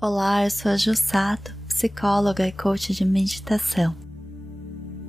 Olá, eu sou a Jussato, psicóloga e coach de meditação.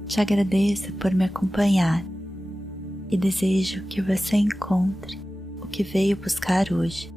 Te agradeço por me acompanhar e desejo que você encontre o que veio buscar hoje.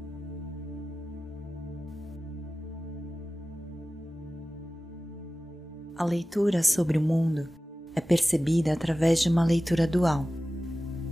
A leitura sobre o mundo é percebida através de uma leitura dual.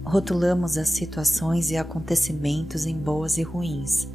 Rotulamos as situações e acontecimentos em boas e ruins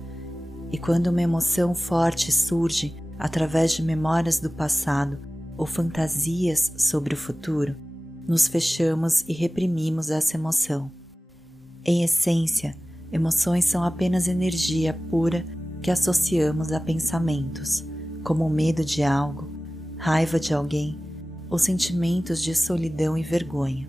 e quando uma emoção forte surge através de memórias do passado ou fantasias sobre o futuro, nos fechamos e reprimimos essa emoção. Em essência, emoções são apenas energia pura que associamos a pensamentos, como o medo de algo, raiva de alguém ou sentimentos de solidão e vergonha.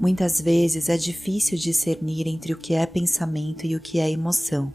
Muitas vezes é difícil discernir entre o que é pensamento e o que é emoção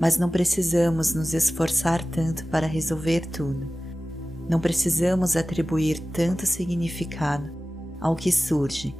mas não precisamos nos esforçar tanto para resolver tudo. Não precisamos atribuir tanto significado ao que surge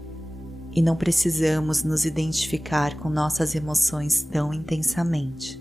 e não precisamos nos identificar com nossas emoções tão intensamente.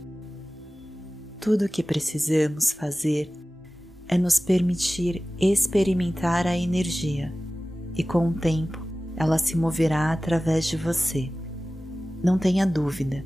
Tudo o que precisamos fazer é nos permitir experimentar a energia e com o tempo ela se moverá através de você. Não tenha dúvida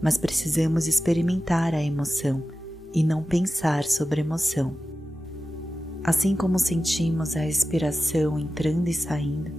mas precisamos experimentar a emoção e não pensar sobre emoção. Assim como sentimos a respiração entrando e saindo,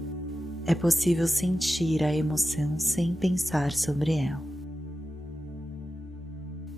é possível sentir a emoção sem pensar sobre ela.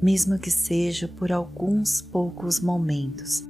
Mesmo que seja por alguns poucos momentos,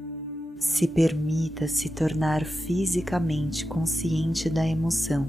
se permita se tornar fisicamente consciente da emoção.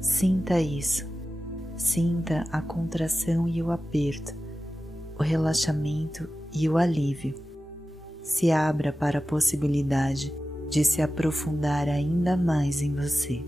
Sinta isso Sinta a contração e o aperto, o relaxamento e o alívio. Se abra para a possibilidade de se aprofundar ainda mais em você.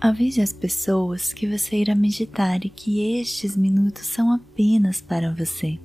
Avise as pessoas que você irá meditar e que estes minutos são apenas para você.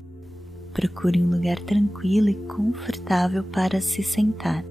Procure um lugar tranquilo e confortável para se sentar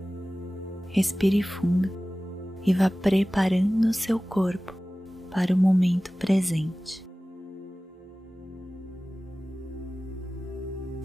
respire fundo e vá preparando o seu corpo para o momento presente.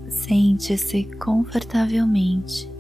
Sente-se confortavelmente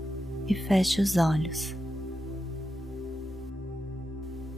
e feche os olhos.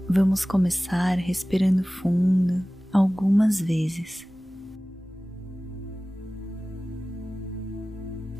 Vamos começar respirando fundo algumas vezes.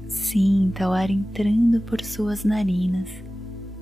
Sinta o ar entrando por suas narinas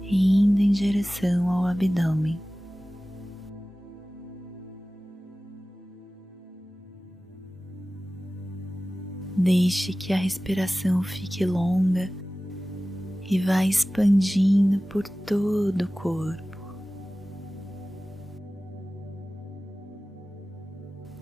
e indo em direção ao abdômen. Deixe que a respiração fique longa e vá expandindo por todo o corpo.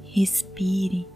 Respire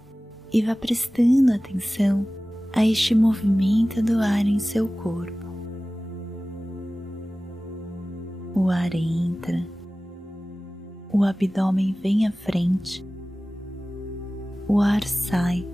e vá prestando atenção a este movimento do ar em seu corpo. O ar entra, o abdômen vem à frente, o ar sai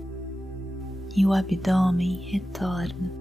e o abdômen retorna.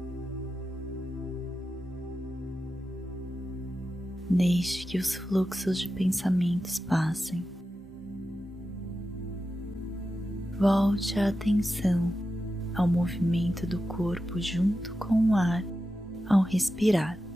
Deixe que os fluxos de pensamentos passem. Volte a atenção ao movimento do corpo junto com o ar ao respirar.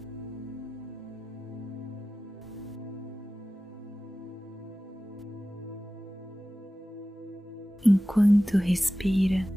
Enquanto respira,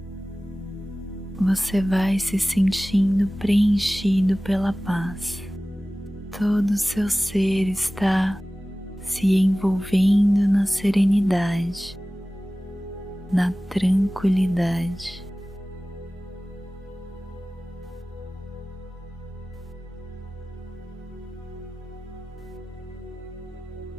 você vai se sentindo preenchido pela paz. Todo o seu ser está se envolvendo na serenidade, na tranquilidade.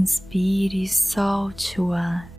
Inspire e solte o ar.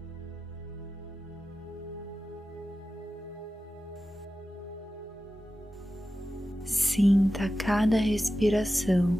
Sinta cada respiração,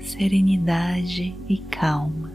serenidade e calma.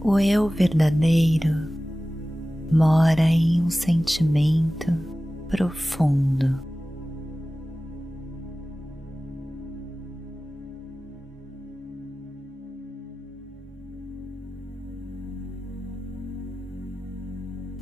O eu verdadeiro mora em um sentimento profundo.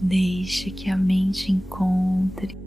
Deixe que a mente encontre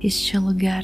este lugar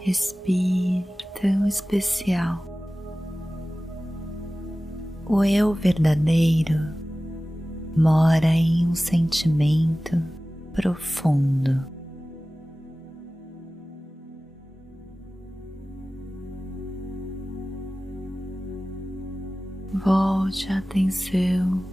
respire tão especial. O eu verdadeiro mora em um sentimento profundo. Volte a atenção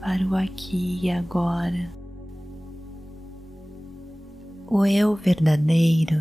para o aqui e agora. O eu verdadeiro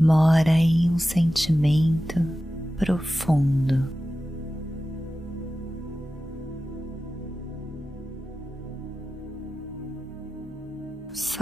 mora em um sentimento profundo.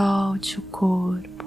Solte o corpo.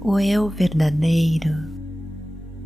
O eu verdadeiro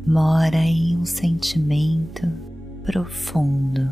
mora em um sentimento profundo.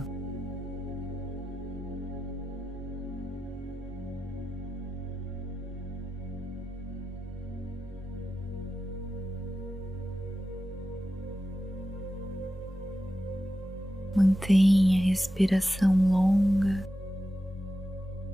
Mantenha a respiração longa,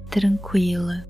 tranquila.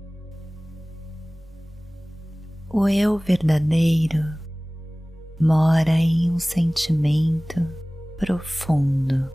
O eu verdadeiro mora em um sentimento profundo.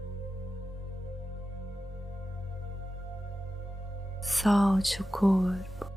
Solte o corpo.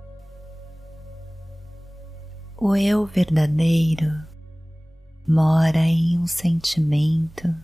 O eu verdadeiro mora em um sentimento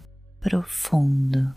profundo.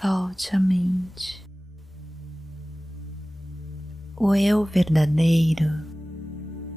Solte a mente. O eu verdadeiro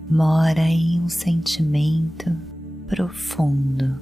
mora em um sentimento profundo.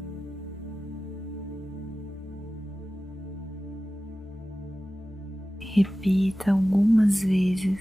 Repita algumas vezes.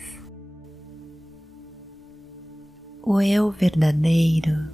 O eu verdadeiro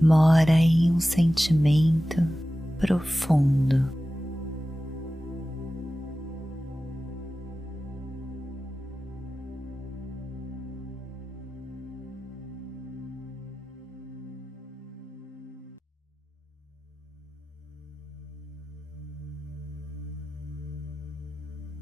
mora em um sentimento profundo.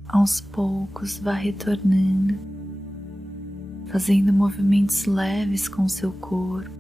Aos poucos vá retornando, fazendo movimentos leves com seu corpo.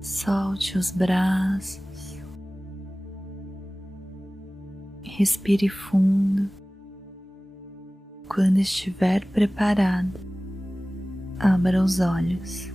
Solte os braços, respire fundo. Quando estiver preparado, abra os olhos.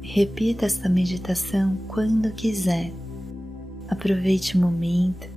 Repita esta meditação quando quiser. Aproveite o momento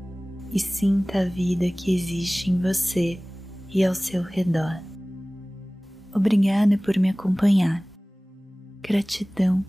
e sinta a vida que existe em você e ao seu redor. Obrigada por me acompanhar. Gratidão.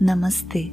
Namastê.